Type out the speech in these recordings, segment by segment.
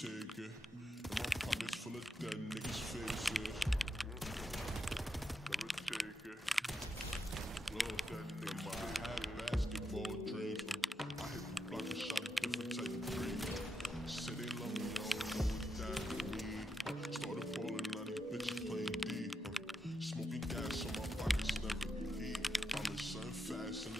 take it. And my pockets full of dead niggas'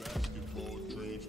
basketball dreams